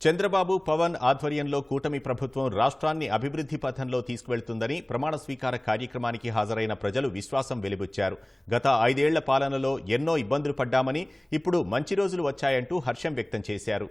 చంద్రబాబు పవన్ ఆధ్వర్యంలో కూటమి ప్రభుత్వం రాష్ట్రాన్ని అభివృద్ధి పథంలో తీసుకువెళ్తుందని ప్రమాణ స్వీకార కార్యక్రమానికి హాజరైన ప్రజలు విశ్వాసం వెలిబుచ్చారు. గత ఐదేళ్ళ పాలనలో ఎన్నో ఇబ్బందులు పడ్డామని ఇప్పుడు మంచి రోజులు వచ్చాయంటూ హర్షం వ్యక్తం చేశారు.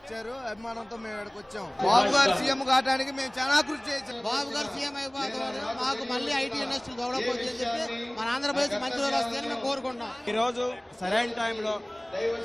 ఇచ్చారు. అభిమానంతో మేము ఇక్కడికి వచ్చాం. బాబు గారు సీఎం కావడానికి మేము చాలా కృషి చేసాం బాబు గారు మాకు మళ్ళీ ఐటీ ఇండస్ట్రీ డెవలప్ అవుతుందని చెప్పి మన ఆంధ్రప్రదేశ్ మంచి రోజులు వస్తాయని మేము కోరుకుంటున్నాం. ఈరోజు సరైన టైంలో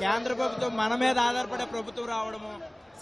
కేంద్ర ప్రభుత్వం మన మీద ఆధారపడే ప్రభుత్వం రావడము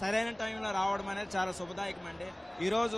సరైన టైంలో రావడం అనేది చాలా శుభదాయకం అండి ఈరోజు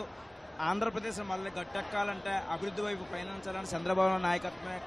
ఆంధ్రప్రదేశ్ మళ్ళీ గట్టెక్కాలంటే అభివృద్ధి వైపు పయనించాలని చంద్రబాబు నాయకత్వమే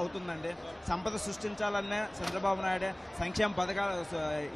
అవుతుందండి. సంపద సృష్టించాలనే చంద్రబాబు నాయుడే సంక్షేమ పథకాలు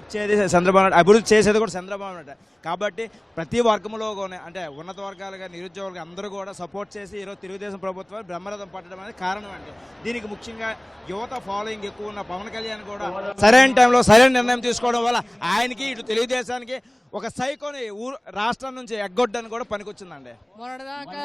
ఇచ్చేది చంద్రబాబు నాయుడు. అభివృద్ధి చేసేది కూడా చంద్రబాబు నాయుడు. కాబట్టి ప్రతి వర్గంలో కూడా అంటే ఉన్నత వర్గాలుగా నిరుద్యోగులు అందరూ కూడా సపోర్ట్ చేసి ఈరోజు తెలుగుదేశం ప్రభుత్వం బ్రహ్మరథం పట్టడం అనేది కారణం అండి. దీనికి ముఖ్యంగా యువత ఫాలోయింగ్ ఎక్కువ ఉన్న పవన్ కళ్యాణ్ కూడా సరైన టైంలో సరైన నిర్ణయం తీసుకోవడం వల్ల ఆయనకి ఇటు తెలుగుదేశానికి ఒక సైకోని ఊరు రాష్ట్రం నుంచి ఎగ్గొట్టడానికి కూడా పనికొచ్చిందండి. మొన్నటిదాకా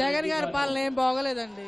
జగన్ గారి పాలన ఏం బాగోలేదండి.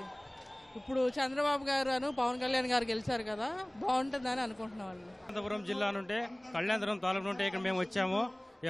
ఇప్పుడు చంద్రబాబు గారు అను పవన్ కళ్యాణ్ గారు గెలిచారు కదా బాగుంటుందని అనుకుంటున్నాం వాళ్ళు. అనంతపురం జిల్లా నుండి కళ్యాణదురం తాలూకు నుండి ఇక్కడ మేము వచ్చాము.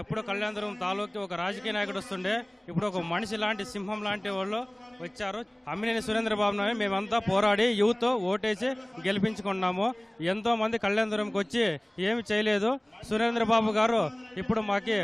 ఎప్పుడు కళ్యాణదురం తాలూకి ఒక రాజకీయ నాయకుడు వస్తుండే. ఇప్పుడు ఒక మనిషి లాంటి సింహం లాంటి వాళ్ళు వచ్చారు. అమ్మినేని సురేంద్రబాబు నాయుడు మేమంతా పోరాడి యూత్ ఓటేసి గెలిపించుకున్నాము. ఎంతో మంది కళ్యాణదురంకి వచ్చి ఏమి చేయలేదు. సురేంద్రబాబు గారు ఇప్పుడు మాకి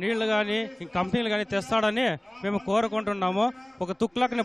నీళ్ళు కానీ కంపెనీలు కానీ తెస్తాడని మేము కోరుకుంటున్నాము. ఒక తుక్లక్ని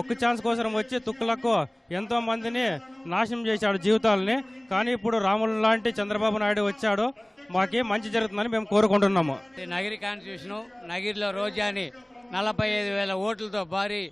ఒక్క ఛాన్స్ కోసం వచ్చి తుక్లకు ఎంతో మందిని నాశనం చేశాడు జీవితాలని. కానీ ఇప్పుడు రాములు లాంటి చంద్రబాబు నాయుడు వచ్చాడు. మాకి మంచి జరుగుతుందని మేము కోరుకుంటున్నాము. నగిరి కాన్స్టిట్యూషన్ నగిరిలో రోజాని నలభై ఐదు వేల ఓట్లతో భారీ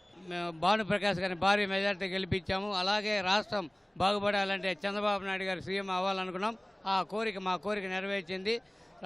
భానుప్రకాష్ గారిని భారీ మెజార్టీ గెలిపించాము. అలాగే రాష్ట్రం బాగుపడాలంటే చంద్రబాబు నాయుడు గారు సీఎం అవ్వాలనుకున్నాం. ఆ కోరిక మా కోరిక నెరవేర్చింది.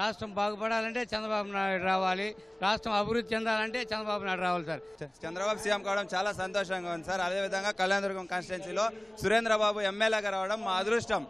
రాష్ట్రం బాగుపడాలంటే చంద్రబాబు నాయుడు రావాలి. రాష్ట్రం అభివృద్ధి చెందాలంటే చంద్రబాబు నాయుడు రావాలి సార్. చంద్రబాబు సీఎం కావడం చాలా సంతోషంగా ఉంది సార్. అదేవిధంగా కళ్యాణదుర్గం కాన్స్టిట్యున్సీలో సురేంద్రబాబు ఎమ్మెల్యేగా రావడం మా అదృష్టం.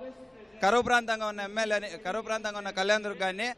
కరువు ప్రాంతంగా ఉన్న ఎమ్మెల్యేని కరువు ప్రాంతంగా ఉన్న కళ్యాణదుర్గాన్ని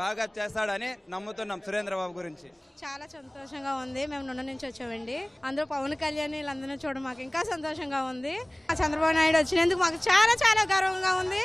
బాగా చేస్తాడని నమ్ముతున్నాం సురేంద్రబాబు గురించి. చాలా సంతోషంగా ఉంది. మేము నుండి నుంచి వచ్చామండి. అందరూ పవన్ కళ్యాణ్ వీళ్ళందరినీ చూడడం మాకు ఇంకా సంతోషంగా ఉంది. ఆ చంద్రబాబు నాయుడు వచ్చినందుకు మాకు చాలా చాలా గర్వంగా ఉంది.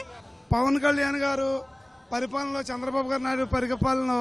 పవన్ కళ్యాణ్ గారు పరిపాలనలో చంద్రబాబు గారు నాయుడు పరిపాలనలో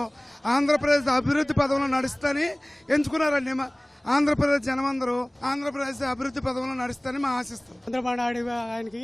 ఆంధ్రప్రదేశ్ అభివృద్ధి పదంలో నడుస్తని ఎంచుకున్నారండి మా ఆంధ్రప్రదేశ్ జనమందరూ. ఆంధ్రప్రదేశ్ అభివృద్ధి పదంలో నడుస్తని మా ఆశిస్తాం చంద్రబాబు నాయుడు ఆయనకి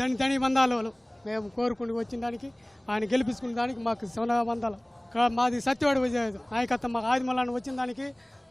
ధని ధని వందాలు మేము కోరుకుని వచ్చిన దానికి ఆయన గెలిపించుకున్న దానికి మాకు శివన వందాలు. మాది సత్యవాడు విజయ నాయకత్వం మాకు ఆదిమలాన్ని వచ్చిన దానికి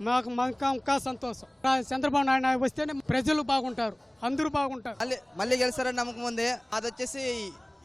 మాకు మాకు ఇంకా సంతోషం. చంద్రబాబు నాయుడు వస్తేనే ప్రజలు బాగుంటారు అందరూ బాగుంటారు. మళ్ళీ మళ్ళీ గెలిచారని నమ్మకం ఉంది. అది వచ్చేసి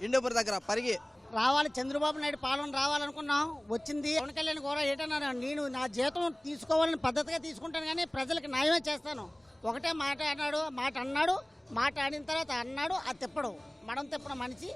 ఇండోపూర్ దగ్గర పరిగి. రావాలి చంద్రబాబు నాయుడు పాలన రావాలనుకున్నాం వచ్చింది. పవన్ కళ్యాణ్ కూడా ఏంటన్నా నేను నా జీతం తీసుకోవాలని పద్ధతిగా తీసుకుంటాను కానీ ప్రజలకు న్యాయమే చేస్తాను. ఒకటే మాట అన్నాడు మాట అన్నాడు మాట ఆడిన తర్వాత అన్నాడు అది తిప్పడు. మడం తిప్పడం మనిషి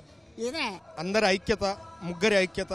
ఇదే అందరి ఐక్యత ముగ్గురి ఐక్యత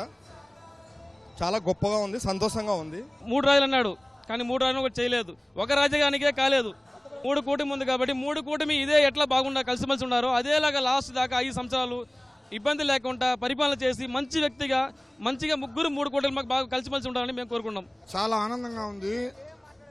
చాలా గొప్పగా ఉంది సంతోషంగా ఉంది. మూడు రోజులు అన్నాడు కానీ మూడు రోజులు కూడా చేయలేదు. ఒక రాజధానికే కాలేదు. మూడు కూటమి ఉంది కాబట్టి మూడు కూటమి ఇదే ఎట్లా బాగుండా కలిసిమెలిసి ఉన్నారు అదేలాగా లాస్ట్ దాకా ఐదు సంవత్సరాలు ఇబ్బంది లేకుండా పరిపాలన చేసి మంచి వ్యక్తిగా మంచిగా ముగ్గురు మూడు కూటమి మాకు బాగా కలిసిమెలిసి ఉండాలని మేము కోరుకున్నాం. చాలా ఆనందంగా ఉంది.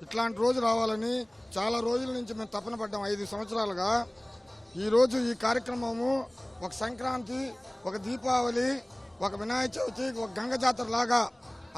ఇట్లాంటి రోజు రావాలని చాలా రోజుల నుంచి మేము తపన పడ్డాం. ఐదు సంవత్సరాలుగా. ఈరోజు ఈ కార్యక్రమము ఒక సంక్రాంతి ఒక దీపావళి ఒక వినాయక చవితి ఒక గంగ జాతర లాగా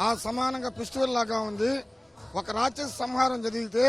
ఆ సమానంగా ఫెస్టివల్ లాగా ఉంది. ఒక రాక్షస సంహారం జరిగితే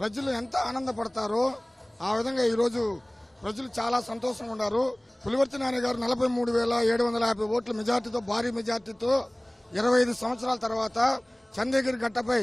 ప్రజలు ఎంత ఆనందపడతారో ఆ విధంగా ఈరోజు ప్రజలు చాలా సంతోషంగా ఉన్నారు. పులివర్తి నాని గారు నలభై మూడు వేల ఏడు వందల యాభై ఓట్ల మెజార్టీతో భారీ మెజార్టీతో ఇరవై ఐదు సంవత్సరాల తర్వాత చంద్రగిరి గట్టపై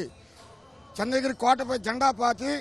చంద్రగిరి కోటపై జెండా పాతి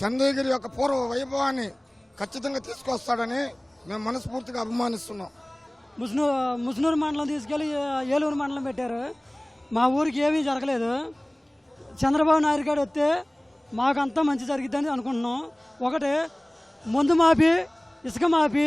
చంద్రగిరి యొక్క పూర్వ వైభవాన్ని ఖచ్చితంగా తీసుకొస్తాడని మేము మనస్ఫూర్తిగా అభిమానిస్తున్నాం. ముస్నూ ముస్నూరు మండలం తీసుకెళ్ళి ఏలూరు మండలం పెట్టారు. మా ఊరికి ఏమీ జరగలేదు. చంద్రబాబు నాయుడు గారు వస్తే మాకంతా మంచి జరిగిద్దని అనుకుంటున్నాం. ఒకటి ముందు మాపి ఇసుక మాపి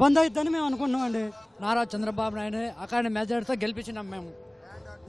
బంద్ అయిద్దని మేము అనుకుంటున్నాం అండి నారా చంద్రబాబు నాయుడు అకాడ మెజార్టీతో గెలిపించినాం మేము.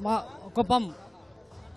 మా కుప్పం.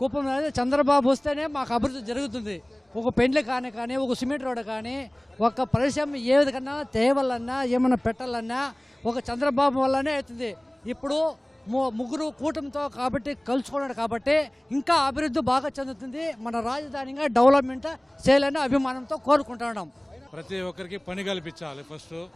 కుప్పం అనేది చంద్రబాబు వస్తేనే మాకు అభివృద్ధి జరుగుతుంది. ఒక పెండ్లి కానీ కానీ ఒక సిమెంట్ రోడ్ కానీ ఒక పరిశ్రమ ఏ విధంగా తేవాలన్నా ఏమైనా పెట్టాలన్నా ఒక చంద్రబాబు వల్లనే అవుతుంది. ఇప్పుడు ము- ముగ్గురు కూటమితో కాబట్టి కలుసుకున్నాడు కాబట్టి ఇంకా అభివృద్ధి బాగా చెందుతుంది. మన రాజధానిగా డెవలప్మెంట్ చేయాలని అభిమానంతో కోరుకుంటున్నాం ప్రతి ఒక్కరికి పని కల్పించాలి ఫస్ట్.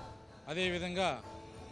అదేవిధంగా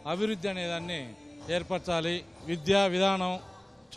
అభివృద్ధి అనేదాన్ని ఏర్పరచాలి. విద్యా విధానం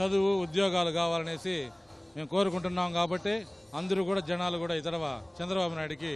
చదువు ఉద్యోగాలు కావాలనేసి మేము కోరుకుంటున్నాం కాబట్టి అందరూ కూడా జనాలు కూడా ఇతర చంద్రబాబు నాయుడికి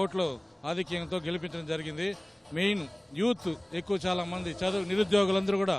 ఓట్లు ఆధిక్యంతో గెలిపించడం జరిగింది. మెయిన్ యూత్ ఎక్కువ చాలా మంది చదువు నిరుద్యోగులందరూ కూడా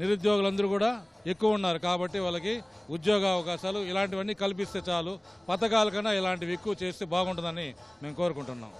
నిరుద్యోగులందరూ కూడా ఎక్కువ ఉన్నారు కాబట్టి వాళ్ళకి ఉద్యోగ అవకాశాలు ఇలాంటివన్నీ కల్పిస్తే చాలు. పథకాల కన్నా ఇలాంటివి ఎక్కువ చేస్తే బాగుంటుందని మేము కోరుకుంటున్నాం.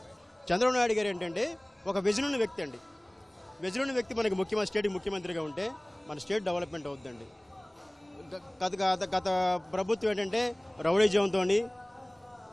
చంద్రబాబు నాయుడు గారు ఏంటంటే ఒక విజనున్న వ్యక్తి అండి. విజనున్న వ్యక్తి మనకి ముఖ్యమంత్రి స్టేట్ ముఖ్యమంత్రిగా ఉంటే మన స్టేట్ డెవలప్మెంట్ అవుద్దండి. గత గత గత ప్రభుత్వం ఏంటంటే రౌడీజంతో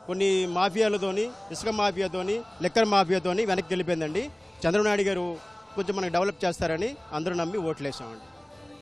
కొన్ని మాఫియాలతోని ఇసుక మాఫియాతోని లిక్కర్ మాఫియాతోని వెనక్కి వెళ్ళిపోయిందండి. చంద్రబాబు నాయుడు గారు కొంచెం మనకు డెవలప్ చేస్తారని అందరూ నమ్మి ఓట్లేసామండి.